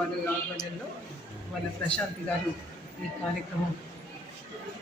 వాళ్ళ ఆధ్వర్యంలో వాళ్ళ ప్రశాంతి గారు ఈ కార్యక్రమం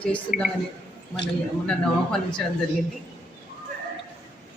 చేస్తున్నామని మనల్ని నన్ను ఆహ్వానించడం జరిగింది.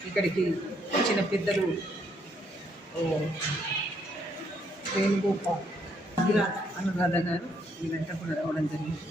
ఇక్కడికి వచ్చిన పెద్దలు వేణుగోపాల్ అనురాధ అనురాధ గారు వీళ్ళంతా కూడా రావడం జరిగింది.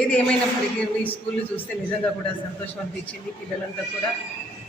ఏది ఏమైనప్పటికీ ఈ స్కూల్ చూస్తే నిజంగా కూడా సంతోషం అనిపించింది. పిల్లలంతా కూడా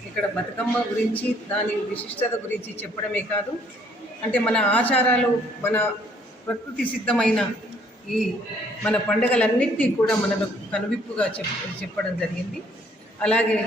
ఇక్కడ బతుకమ్మ గురించి దాని విశిష్టత గురించి చెప్పడమే కాదు. అంటే మన ఆచారాలు మన ప్రకృతి సిద్ధమైన ఈ మన పండుగలన్నింటినీ కూడా మనకు కనువిప్పుగా చెప్ చెప్పడం జరిగింది. అలాగే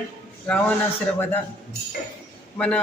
రావణాసుర వధ మన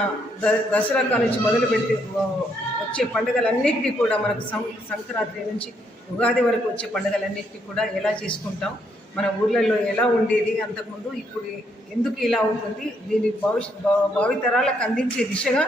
ద దసరా నుంచి మొదలు పెట్టి వచ్చే పండుగలన్నింటినీ కూడా మనకు సం సంక్రాంతి నుంచి ఉగాది వరకు వచ్చే పండుగలన్నింటినీ కూడా ఎలా చేసుకుంటాం మన ఊర్లలో ఎలా ఉండేది అంతకుముందు ఇప్పుడు ఎందుకు ఇలా అవుతుంది దీని భవిష్య భావితరాలకు అందించే దిశగా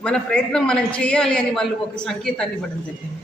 మన ప్రయత్నం మనం చేయాలి అని వాళ్ళు ఒక సంకేతాన్ని ఇవ్వడం జరిగింది.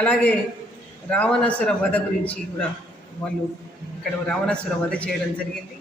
అలాగే రావణాసుర వధ గురించి కూడా వాళ్ళు ఇక్కడ రావణాసుర వధ చేయడం జరిగింది.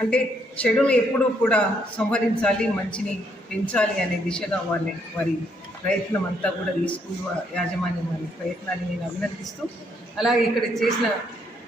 అంటే చెడును ఎప్పుడూ కూడా సంహరించాలి మంచిని పెంచాలి అనే దిశగా వాళ్ళ వారి ప్రయత్నం అంతా కూడా ఈ స్కూల్ యాజమాన్యం వారి ప్రయత్నాన్ని నేను అభినందిస్తూ అలాగే ఇక్కడ చేసిన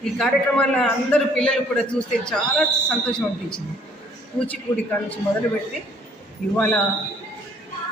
ఈ కార్యక్రమాల అందరూ పిల్లలు కూడా చూస్తే చాలా సంతోషం అనిపించింది. కూచిపూడి కాడ నుంచి మొదలు పెడితే ఇవాళ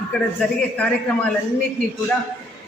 ఇక్కడ జరిగే కార్యక్రమాలన్నింటినీ కూడా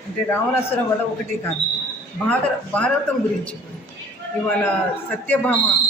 అంటే రావణాసురం వల్ల ఒకటి కాదు. భాగ భారతం గురించి. ఇవాళ సత్యభామ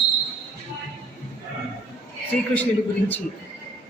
శ్రీకృష్ణుడి గురించి.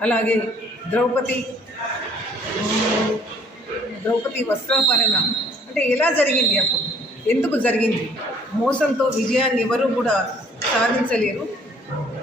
అలాగే ద్రౌపది ద్రౌపది వస్త్రాపరణ అంటే ఎలా జరిగింది అప్పుడు? ఎందుకు జరిగింది? మోసంతో విజయాన్ని ఎవరు కూడా సాధించలేరు.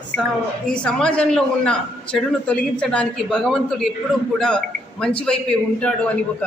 స- ఈ సమాజంలో ఉన్న చెడును తొలగించడానికి భగవంతుడు ఎప్పుడూ కూడా మంచి వైపే ఉంటాడు అని ఒక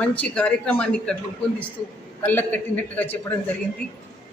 మంచి కార్యక్రమాన్ని ఇక్కడ రూపొందిస్తూ కళ్ళకు కట్టినట్టుగా చెప్పడం జరిగింది.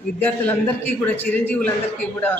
విద్యార్థులందరికీ కూడా చిరంజీవులందరికీ కూడా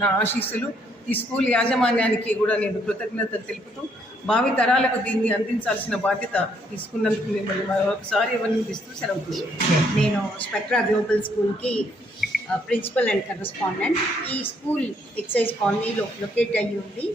నా ఆశీస్సులు. ఈ స్కూల్ యాజమాన్యానికి కూడా నేను కృతజ్ఞతలు తెలుపుతూ భావి తరాలకు దీన్ని అందించాల్సిన బాధ్యత తీసుకున్నందుకు మిమ్మల్ని మరొకసారి అభినందిస్తూ సెలవు నేను స్పెక్ట్రా గ్లోబల్ స్కూల్కి ప్రిన్సిపల్ అండ్ కరెస్పాండెంట్. ఈ స్కూల్ ఎక్సైజ్ కాలనీలో లొకేట్ అయ్యి ఉంది.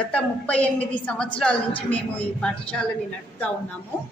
గత ముప్పై ఎనిమిది సంవత్సరాల నుంచి మేము ఈ పాఠశాలని నడుపుతూ ఉన్నాము.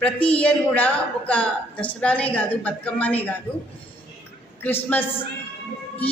ప్రతి ఇయర్ కూడా ఒక దసరానే కాదు బతుకమ్మనే కాదు క్రిస్మస్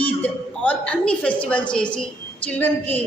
ఈద్ ఆల్ అన్ని ఫెస్టివల్ చేసి చిల్డ్రన్కి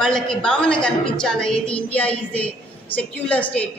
వాళ్ళకి భావన కనిపించాలా? ఏది? India is a secular state.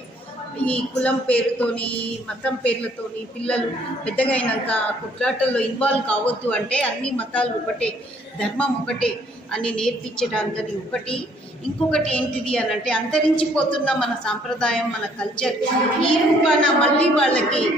ఈ కులం పేరుతోని మతం పేర్లతోని పిల్లలు పెద్దగా అయినాక కొట్లాటల్లో ఇన్వాల్వ్ కావద్దు అంటే అన్ని మతాలు ఒకటే ధర్మం ఒకటే అని నేర్పించడానికి ఒకటి. ఇంకొకటి ఏంటిది అని అంటే అంతరించిపోతున్న మన సాంప్రదాయం మన కల్చర్ ఈ రూపాన మళ్ళీ వాళ్ళకి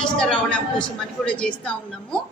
తీసుకురావడం కోసం అని కూడా చేస్తూ ఉన్నాము.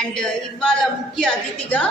అండ్ ఇవాళ ముఖ్య అతిథిగా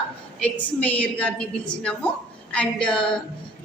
ఎక్స్ మేయర్ గారిని పిలిచినాము. అండ్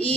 ఈ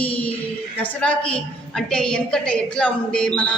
దసరాకి అంటే వెనకట ఎట్లా ఉండే మన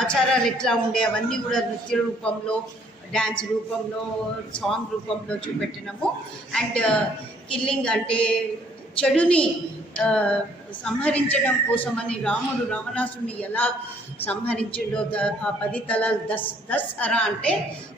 ఆచారాలు ఎట్లా ఉండే అవన్నీ కూడా నృత్య రూపంలో డ్యాన్స్ రూపంలో సాంగ్ రూపంలో చూపెట్టినాము. అండ్ uh, కిల్లింగ్ అంటే చెడుని uh, సంహరించడం కోసమని రాముడు రావణాసుని ఎలా సంహరించిండో ద ఆ పది తలలు దస్ దస్ అర అంటే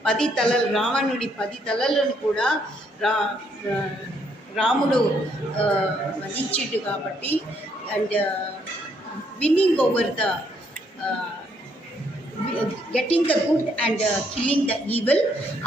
పది తలలు రావణుడి పది తలలను కూడా రా రాముడు uh, వధించిండు కాబట్టి and winning over the getting the good and killing the evil.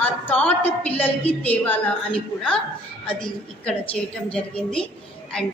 ఆ థాట్ పిల్లలకి తేవాలా అని కూడా అది ఇక్కడ చేయటం జరిగింది.